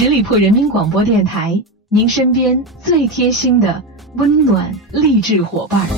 十里铺人民广播电台，您身边最贴心的温暖励志伙伴。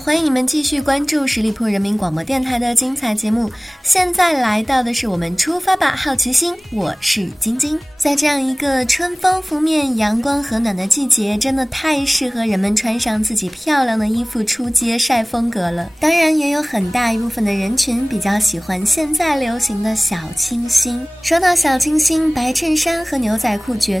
欢迎你们继续关注十里铺人民广播电台的精彩节目。现在来到的是我们出发吧，好奇心！我是晶晶。在这样一个春风拂面、阳光和暖的季节，真的太适合人们穿上自己漂亮的衣服出街晒风格了。当然，也有很大一部分的人群比较喜欢现在流行的小清新。说到小清新，白衬衫和牛仔裤绝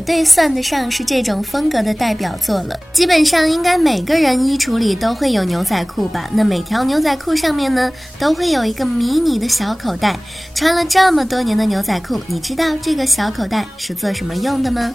对算得上是这种风格的代表作了。基本上，应该每个人衣橱里都。会有牛仔裤裤吧？那每条牛仔裤上面呢，都会有一个迷你的小口袋。穿了这么多年的牛仔裤，你知道这个小口袋是做什么用的吗？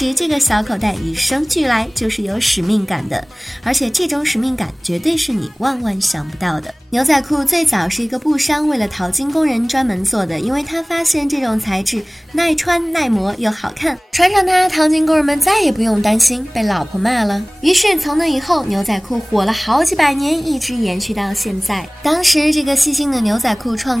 实这个小口袋与生俱来就是有使命感的，而且这种使命感绝对是你万万想不到的。牛仔裤最早是一个布商为了淘金工人专门做的，因为他发现这种材质耐穿、耐磨又好看，穿上它，淘金工人们再也不用担心被老婆骂了。于是从那以后，牛仔裤火了好几百年，一直延续到现在。当时这个细心的牛仔裤创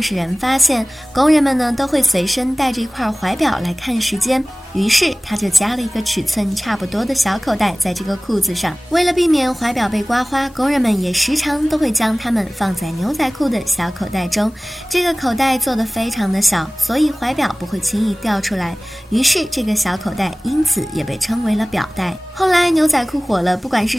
始人发现，工人们呢都会随身带着一块怀表来看时间。于是他就加了一个尺寸差不多的小口袋在这个裤子上，为了避免怀表被刮花，工人们也时常都会将它们放在牛仔裤的小口袋中。这个口袋做的非常的小，所以怀表不会轻易掉出来。于是这个小口袋因此也被称为了表带。后来牛仔裤火了，不管是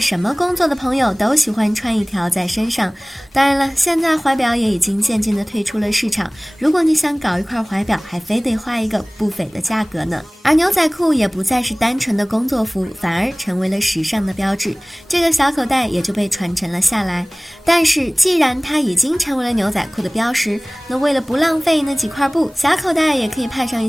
什么工作的朋友都喜欢穿一条在身上。当然了，现在怀表也已经渐渐的退出了市场。如果你想搞一块怀表，还非得花一个不菲的价格呢。而牛仔裤也不再是单纯的工作服，反而成为了时尚的标志。这个小口袋也就被传承了下来。但是，既然它已经成为了牛仔裤的标识，那为了不浪费那几块布，小口袋也可以派上一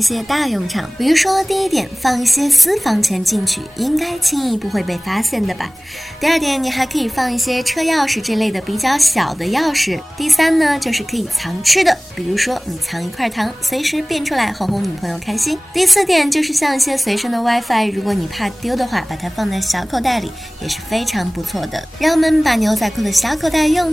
些大用场。比如说，第一点，放一些私房钱进去，应该轻易不会被发现的吧？第二点，你还可以放一些车钥匙这类的比较小的钥匙。第三呢，就是可以藏吃的，比如说你藏一块糖，随时变出来哄哄女朋友开心。第四点就是。像一些随身的 WiFi，如果你怕丢的话，把它放在小口袋里也是非常不错的。让我们把牛仔裤的小口袋用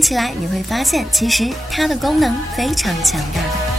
起来，你会发现其实它的功能非常强大。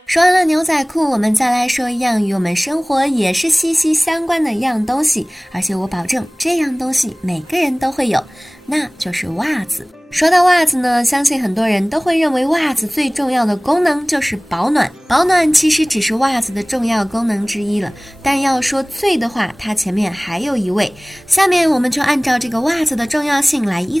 说完了牛仔裤，我们再来说一样与我们生活也是息息相关的一样东西，而且我保证这样东西每个人都会有，那就是袜子。说到袜子呢，相信很多人都会认为袜子最重要的功能就是保暖。保暖其实只是袜子的重要功能之一了，但要说最的话，它前面还有一位。下面我们就按照这个袜子的重要性来依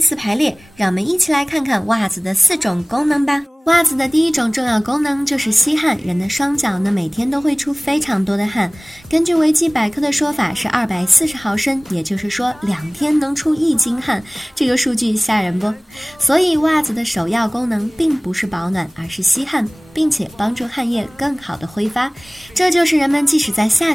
次排列，让我们一起来看看袜子的四种功能吧。袜子的第一种重要功能就是吸汗。人的双脚呢，每天都会出非常多的汗。根据维基百科的说法是二百四十毫升，也就是说两天能出一斤汗。这个数据吓人不？所以袜子的首要功能并不是保暖，而是吸汗。并且帮助汗液更好的挥发，这就是人们即使在夏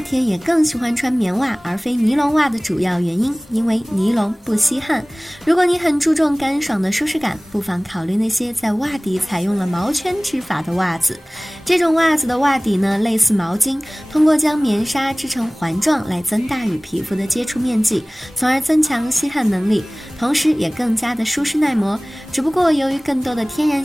天也更喜欢穿棉袜而非尼龙袜的主要原因。因为尼龙不吸汗。如果你很注重干爽的舒适感，不妨考虑那些在袜底采用了毛圈织法的袜子。这种袜子的袜底呢，类似毛巾，通过将棉纱织成环状来增大与皮肤的接触面积，从而增强吸汗能力，同时也更加的舒适耐磨。只不过由于更多的天然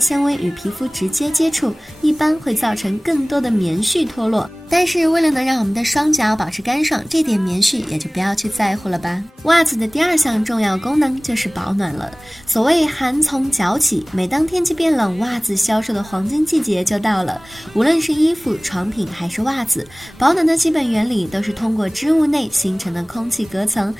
纤维与皮肤直接接触。一般会造成更多的棉絮脱落。但是为了能让我们的双脚保持干爽，这点棉絮也就不要去在乎了吧。袜子的第二项重要功能就是保暖了。所谓寒从脚起，每当天气变冷，袜子销售的黄金季节就到了。无论是衣服、床品还是袜子，保暖的基本原理都是通过织物内形成的空气隔层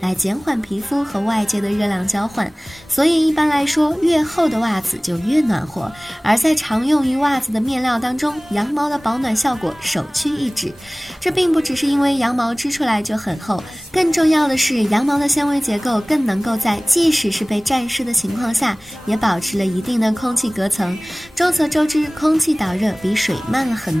来减缓皮肤和外界的热量交换。所以一般来说，越厚的袜子就越暖和。而在常用于袜子的面料当中，羊毛的保暖效果首屈。一指。这并不只是因为羊毛织出来就很厚，更重要的是羊毛的纤维结构更能够在即使是被沾湿的情况下，也保持了一定的空气隔层。众所周知，空气导热比水慢了很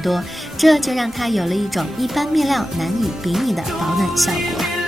多，这就让它有了一种一般面料难以比拟的保暖效果。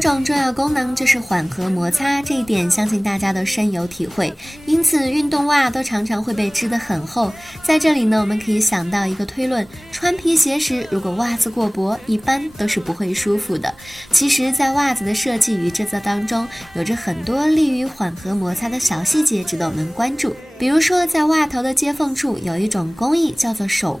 种重要功能就是缓和摩擦，这一点相信大家都深有体会。因此，运动袜都常常会被织得很厚。在这里呢，我们可以想到一个推论：穿皮鞋时，如果袜子过薄，一般都是不会舒服的。其实，在袜子的设计与制作当中，有着很多利于缓和摩擦的小细节，值得我们关注。比如说，在袜头的接缝处有一种工艺叫做手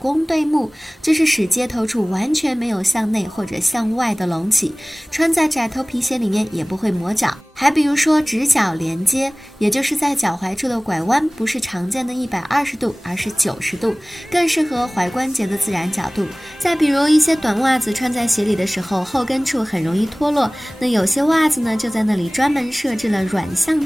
工对木，这是使接头处完全没有向内或者向外的隆起，穿在窄头皮鞋里面也不会磨脚。还比如说直角连接，也就是在脚踝处的拐弯不是常见的一百二十度，而是九十度，更适合踝关节的自然角度。再比如一些短袜子穿在鞋里的时候，后跟处很容易脱落，那有些袜子呢就在那里专门设置了软橡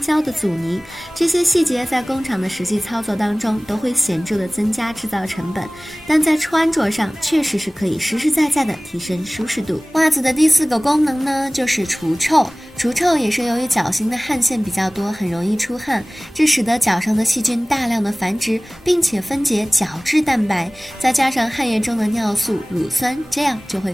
胶的阻尼。这些细节在工厂的时实际操作当中都会显著的增加制造成本，但在穿着上确实是可以实实在在的提升舒适度。袜子的第四个功能呢就是除臭。除臭也是由于脚型的汗腺比较多，很容易出汗，这使得脚上的细菌大量的繁殖，并且分解角质蛋白，再加上汗液中的尿素、乳酸，这样就会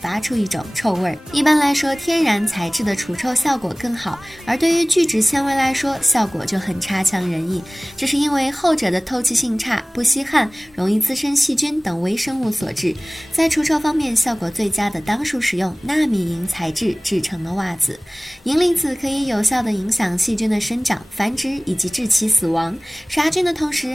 发出一种臭味儿。一般来说，天然材质的除臭效果更好，而对于聚酯纤维来说，效果就很差强人意。这是因为后者的透气性差、不吸汗、容易滋生细菌等微生物所致。在除臭方面，效果最佳的当属使用纳米银材质制成的袜子，银离子可以有效地影响细菌的生长、繁殖以及致其死亡。杀菌的同时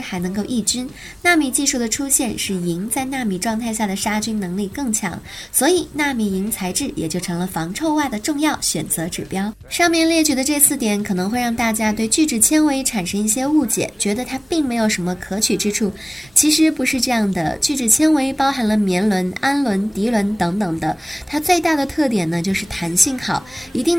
还能够抑菌。纳米技术的出现使银在纳米状态下的杀菌能力更强，所以纳米银材质也就成了防臭袜的重要选择指标。上面列举的这四点可能会让大家对聚酯纤维产生一些误解，觉得它并没有什么可取之处。其实不是这样的，聚酯纤维包含了棉纶、氨纶、涤纶等等的，它最大的特点呢就是弹性好，一定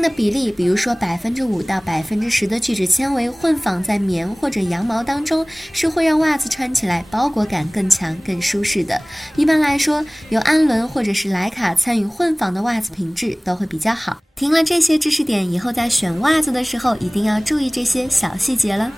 的比例，比如说百分之五到百分之十的聚酯纤维混纺在棉或者羊毛当中，是会让袜子穿起来包裹感更强、更舒适的。一般来说，有氨纶或者是莱卡参与混纺的袜子品质都会比较好。听了这些知识点以后，在选袜子的时候一定要注意这些小细节了。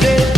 day.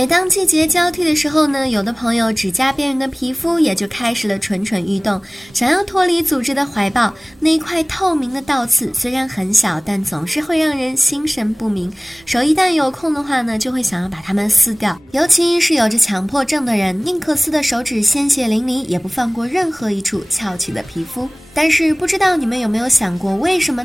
每当季节交替的时候呢，有的朋友指甲边缘的皮肤也就开始了蠢蠢欲动，想要脱离组织的怀抱。那一块透明的倒刺虽然很小，但总是会让人心神不宁。手一旦有空的话呢，就会想要把它们撕掉。尤其是有着强迫症的人，宁可撕的手指鲜血淋漓，也不放过任何一处翘起的皮肤。但是不知道你们有没有想过，为什么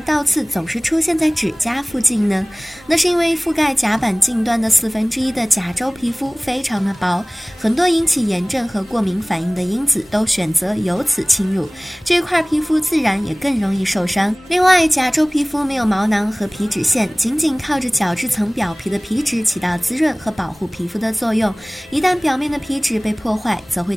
倒刺总是出现在指甲附近呢？那是因为覆盖甲板近端的四分之一的甲周皮肤非常的薄，很多引起炎症和过敏反应的因子都选择由此侵入，这块皮肤自然也更容易受伤。另外，甲周皮肤没有毛囊和皮脂腺，仅仅靠着角质层表皮的皮脂起到滋润和保护皮肤的作用。一旦表面的皮脂被破坏，则会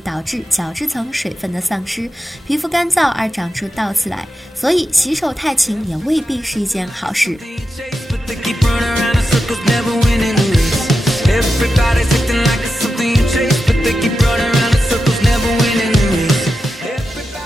导致角质层水分的丧失，皮肤干燥而长出。就倒刺来，所以洗手太勤也未必是一件好事。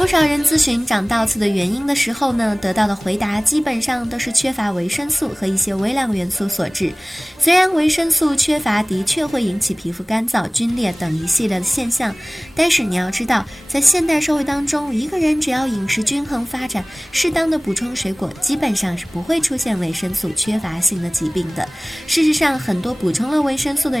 不少人咨询长倒刺的原因的时候呢，得到的回答基本上都是缺乏维生素和一些微量元素所致。虽然维生素缺乏的确会引起皮肤干燥、皲裂等一系列的现象，但是你要知道，在现代社会当中，一个人只要饮食均衡发展，适当的补充水果，基本上是不会出现维生素缺乏性的疾病的。事实上，很多补充了维生素的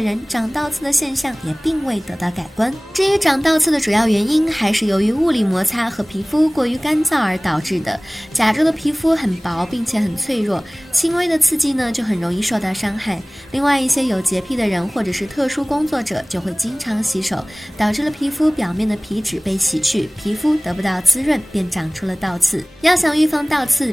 人，长倒刺的现象也并未得到改观。至于长倒刺的主要原因，还是由于物理摩擦和皮肤过于干燥而导致的。甲州的皮肤很薄，并且很脆弱，轻微的刺激呢就很容易受到伤害。另外，一些有洁癖的人或者是特殊工作者就会经常洗手，导致了皮肤表面的皮脂被洗去，皮肤得不到滋润，便长出了倒刺。要想预防倒刺，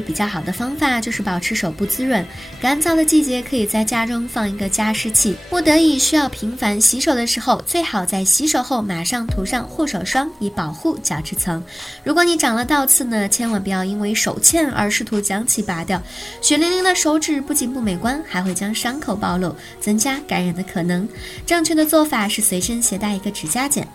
比较好的方法就是保持手部滋润。干燥的季节，可以在家中放一个加湿器。不得已需要频繁洗手的时候，最好在洗手后马上涂上护手霜，以保护角质层。如果你长了倒刺呢，千万不要因为手欠而试图将其拔掉。血淋淋的手指不仅不美观，还会将伤口暴露，增加感染的可能。正确的做法是随身携带一个指甲剪，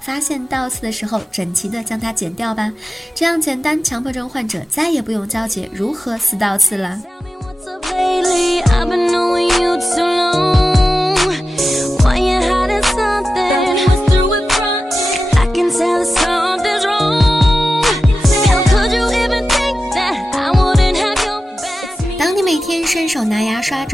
发现倒刺的时候，整齐的将它剪掉吧。这样简单，强迫症患者再也不用纠结如何撕倒刺了。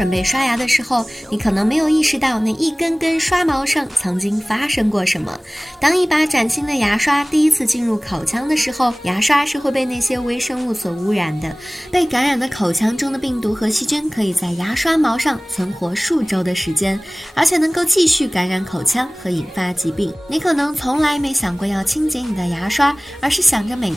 准备刷牙的时候，你可能没有意识到那一根根刷毛上曾经发生过什么。当一把崭新的牙刷第一次进入口腔的时候，牙刷是会被那些微生物所污染的。被感染的口腔中的病毒和细菌可以在牙刷毛上存活数周的时间，而且能够继续感染口腔和引发疾病。你可能从来没想过要清洁你的牙刷，而是想着每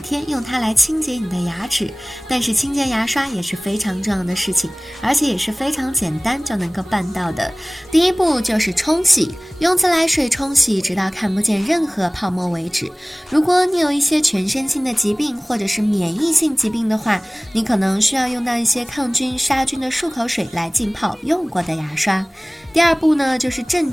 天用它来清洁你的牙齿。但是清洁牙刷也是非常重要的事情，而且也是非常简单就能够办到的。第一步就是冲洗，用自来水冲洗，直到看不见任何泡沫为止。如果你有一些全身性的疾病或者是免疫性疾病的话，你可能需要用到一些抗菌杀菌的漱口水来浸泡用过的牙刷。第二步呢，就是正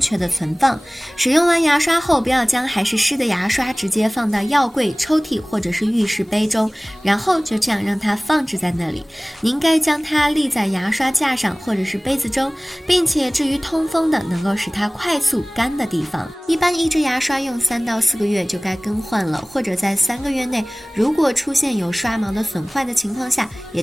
确的存放。使用完牙刷后，不要将还是湿的牙刷直接放到药柜、抽屉或者是浴室杯中，然后就这样让它放置在那里。你应该将它立在牙刷架上或者是杯子中，并且置于通风的、能够使它快速干的地方。一般一支牙刷用三到四个月就该更换了，或者在三个月内，如果出现有刷毛的损坏的情况下，也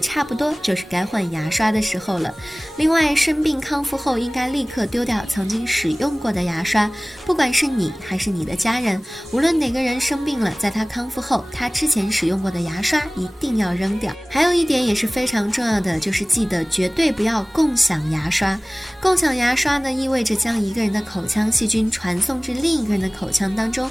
差不多就是该换牙刷的时候了。另外，生病康复后应该立刻。丢掉曾经使用过的牙刷，不管是你还是你的家人，无论哪个人生病了，在他康复后，他之前使用过的牙刷一定要扔掉。还有一点也是非常重要的，就是记得绝对不要共享牙刷。共享牙刷呢，意味着将一个人的口腔细菌传送至另一个人的口腔当中，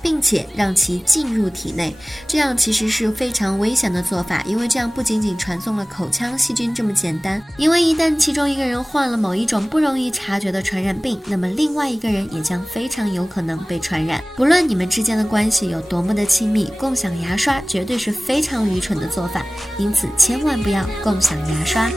并且让其进入体内。这样其实是非常危险的做法，因为这样不仅仅传送了口腔细菌这么简单，因为一旦其中一个人患了某一种不容易察觉。的传染病，那么另外一个人也将非常有可能被传染。不论你们之间的关系有多么的亲密，共享牙刷绝对是非常愚蠢的做法，因此千万不要共享牙刷。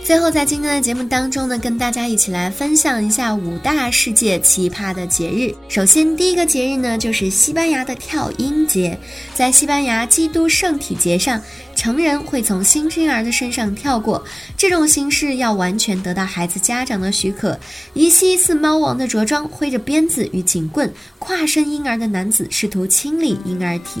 最后，在今天的节目当中呢，跟大家一起来分享一下五大世界奇葩的节日。首先，第一个节日呢，就是西班牙的跳鹰节。在西班牙基督圣体节上，成人会从新生儿的身上跳过，这种形式要完全得到孩子家长的许可。疑似似猫王的着装，挥着鞭子与警棍，跨身婴儿的男子试图清理婴儿体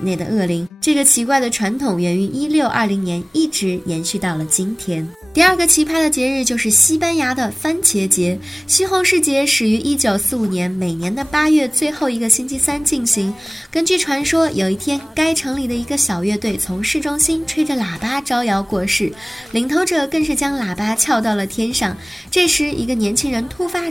内的恶灵。这个奇怪的传统源于一六二零年，一直延续到了今天。第二个奇葩的节日就是西班牙的番茄节。西红柿节始于一九四五年，每年的八月最后一个星期三进行。根据传说，有一天，该城里的一个小乐队从市中心吹着喇叭招摇过市，领头者更是将喇叭翘到了天上。这时，一个年轻人突发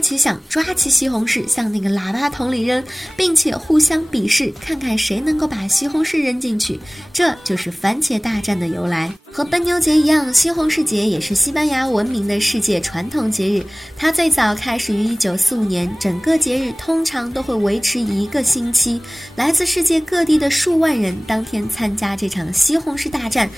奇想，抓起西红柿向那个喇叭筒里扔，并且互相比试，看看谁能够把西红柿扔进去。这就是番茄大战的由来。和奔牛节一样，西红柿节也是。西班牙闻名的世界传统节日，它最早开始于一九四五年，整个节日通常都会维持一个星期。来自世界各地的数万人当天参加这场西红柿大战，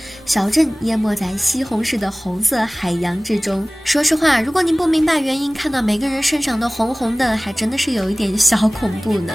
小镇淹没在西红柿的红色海洋之中。说实话，如果你不明白原因，看到每个人身上都红红的，还真的是有一点小恐怖呢。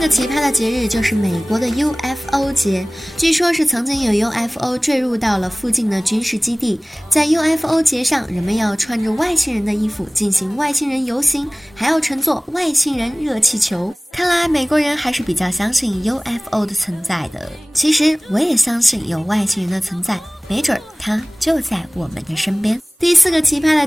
个奇葩的节日就是美国的 UFO 节，据说是曾经有 UFO 坠入到了附近的军事基地。在 UFO 节上，人们要穿着外星人的衣服进行外星人游行，还要乘坐外星人热气球。看来美国人还是比较相信 UFO 的存在的。其实我也相信有外星人的存在，没准儿他就在我们的身边。第四个奇葩的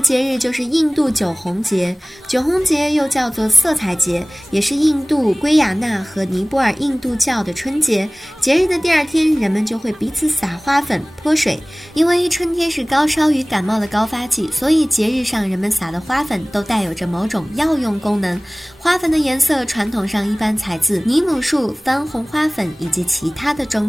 节日就是印度酒红节。酒红节又叫做色彩节，也是印度圭亚那和尼泊尔印度教的春节。节日的第二天，人们就会彼此撒花粉、泼水。因为春天是高烧与感冒的高发季，所以节日上人们撒的花粉都带有着某种药用功能。花粉的颜色传统上一般采自尼姆树、番红花粉以及其他的中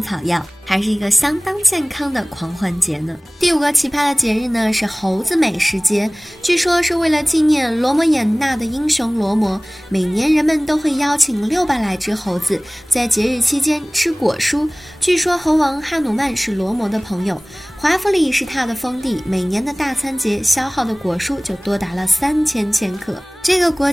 草药。还是一个相当健康的狂欢节呢。第五个奇葩的节日呢是猴子美食节，据说是为了纪念罗摩衍那的英雄罗摩，每年人们都会邀请六百来只猴子在节日期间吃果蔬。据说猴王哈努曼是罗摩的朋友，华夫里是他的封地，每年的大餐节消耗的果蔬就多达了三千千克。这个国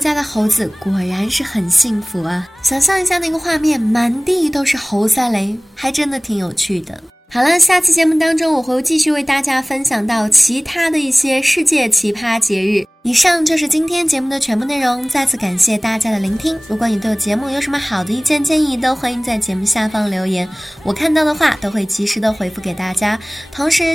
家的猴子果然是很幸福啊！想象一下那个画面，满地都是猴赛雷，还真的挺有趣的。好了，下期节目当中我会继续为大家分享到其他的一些世界奇葩节日。以上就是今天节目的全部内容，再次感谢大家的聆听。如果你对节目有什么好的意见建议，都欢迎在节目下方留言，我看到的话都会及时的回复给大家。同时，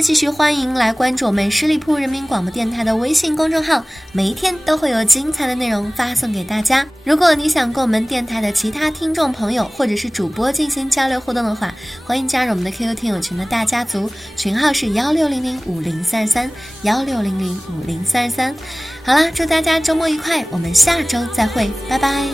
继续欢迎来关注我们十里铺人民广播电台的微信公众号，每一天都会有精彩的内容发送给大家。如果你想跟我们电台的其他听众朋友或者是主播进行交流互动的话，欢迎加入我们的 QQ 听友群的大家族，群号是幺六零零五零三二三幺六零零五零三二三。好啦，祝大家周末愉快，我们下周再会，拜拜。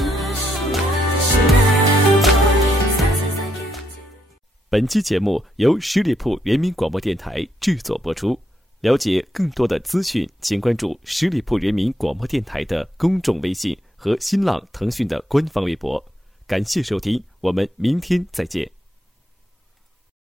本期节目由十里铺人民广播电台制作播出。了解更多的资讯，请关注十里铺人民广播电台的公众微信和新浪、腾讯的官方微博。感谢收听，我们明天再见。